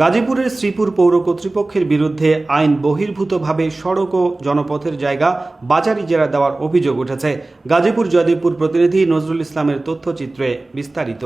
গাজীপুরের শ্রীপুর পৌর কর্তৃপক্ষের বিরুদ্ধে আইন বহির্ভূতভাবে সড়ক ও জনপথের জায়গা বাজার ইজারা দেওয়ার অভিযোগ উঠেছে। গাজীপুর জয়দেবপুর প্রতিনিধি নজরুল ইসলামের তথ্যচিত্রে বিস্তারিত।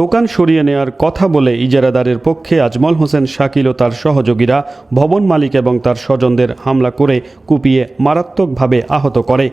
দোকান সরিয়ে নেওয়ার কথা বলে ইজারাদারের পক্ষে আজমল হোসেন শাকিল ও তার সহযোগীরা ভবন মালিক এবং তার স্বজনদের হামলা করে কুপিয়ে মারাত্মকভাবে আহত করে।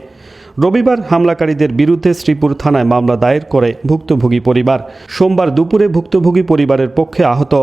রবিবার হামলাকারীদের বিরুদ্ধে শ্রীপুর থানায় মামলা দায়ের করে ভুক্তভোগী পরিবার। সোমবার দুপুরে ভুক্তভোগী পরিবারের পক্ষে আহত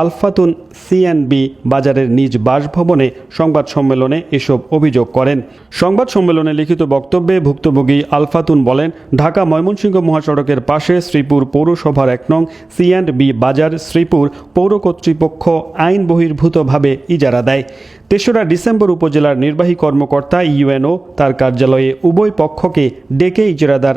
আলফাতুন সিএনবি বাজারের নিজ বাসভবনে সংবাদ সম্মেলনে এসব অভিযোগ করেন। সংবাদ সম্মেলনে লিখিত বক্তব্যে ভুক্তভোগী আলফাতুন বলেন, ঢাকা ময়মনসিংহ মহাসড়কের পাশে শ্রীপুর পৌরসভার এক নং সি অ্যান্ড বি বাজার শ্রীপুর পৌর কর্তৃপক্ষ আইন বহির্ভূতভাবে ইজারা দেয়। তেসরা ডিসেম্বর উপজেলার নির্বাহী কর্মকর্তা ইউএনও তার কার্যালয়ে উভয় পক্ষকে ডেকে ইজরাদার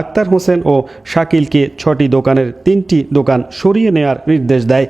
আক্তার হোসেন ও শাকিলকে ছটি দোকানের তিনটি দোকান সরিয়ে নেয়ার নির্দেশ দেয়।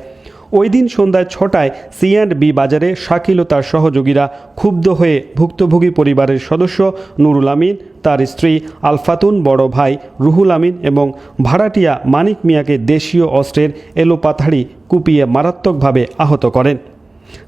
ওই দিন সন্ধ্যায় ছটায় সি অ্যান্ড বি বাজারে শাকিল ও তার সহযোগীরা ক্ষুব্ধ হয়ে ভুক্তভোগী পরিবারের সদস্য নুরুল আমিন, তার স্ত্রী আলফাতুন বড় ভাই রুহুল আমিন এবং ভাড়াটিয়া মানিক মিয়াকে দেশীয় অস্ত্রের এলোপাথাড়ি কুপিয়ে মারাত্মকভাবে আহত করেন।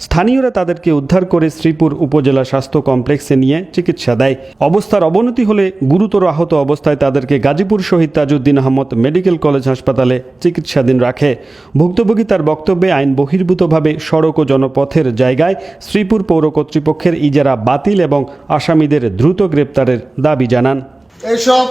স্থানীয়রা তাদেরকে উদ্ধার করে শ্রীপুর উপজেলা স্বাস্থ্য কমপ্লেক্সে নিয়ে চিকিৎসা দেয়। অবস্থার অবনতি হলে গুরুতর আহত অবস্থায় তাদেরকে গাজীপুর শহীদ তাজউদ্দিন আহমদ মেডিকেল কলেজ হাসপাতালে চিকিৎসাধীন রাখে। ভুক্তভোগী তার বক্তব্যে আইন বহির্ভূতভাবে সড়ক ও জনপথের জায়গায় শ্রীপুর পৌর কর্তৃপক্ষের ইজারা বাতিল এবং আসামিদের দ্রুত গ্রেপ্তারের দাবি জানান। এইসব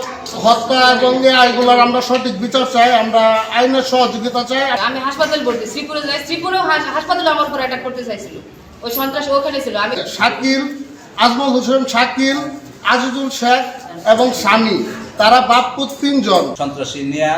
হত্যা এবং এ আইগুলোর আমরা সঠিক বিচার চাই আমরা আইনের সহযোগিতা চাই। আমি হাসপাতাল ভর্তি শ্রীপুরে যাই শ্রীপুরেও হাস- হাসপাতালে আমার উপর অ্যাটাক করতে চাইছিল। ওই সন্ত্রাস ওখানে ছিল আমি শাকিল আজমল হোসেন শাকিল আজিজুল শেখ এবং স্বামী তারা বাপপুত তিনজন। সন্ত্রাসী নিয়া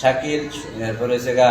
শাকিল এরপরে হচ্ছে গা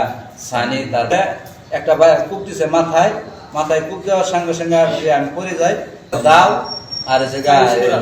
সানি তারপরে একটা কূপ দিছে মাথায় মাথায় কূপ দেওয়ার সঙ্গে সঙ্গে আমি পড়ে যাই দাও আর হচ্ছে গা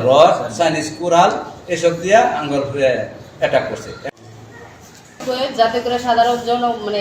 রড চাইনিজ কুড়াল এসব দিয়া আঙ্গর অ্যাটাক করছে। যাতে করে সাধারণ জন মানে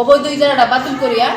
অবৈধ ইজারাটা বাতিল করিয়া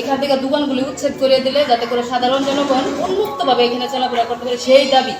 এখান থেকে দোকানগুলি উচ্ছেদ করিয়ে দিলে যাতে করে সাধারণ জনগণ উন্মুক্তভাবে এখানে চলাফেরা করতে পারে সেই দাবি।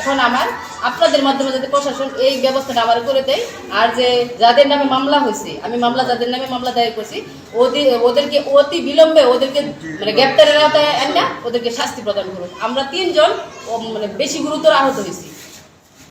এখন আমার, আপনাদের মাধ্যমে যাতে প্রশাসন এই ব্যবস্থাটা আমার করে দেয়, আর যে যাদের নামে মামলা হয়েছে, আমি মামলা যাদের নামে মামলা দায়ের করছি ওদের ওদেরকে অতি বিলম্বে ওদেরকে মানে গ্রেপ্তারের আওতায় আনা ওদেরকে শাস্তি প্রদান করুন। আমরা তিনজন মানে বেশি গুরুতর আহত হয়েছি।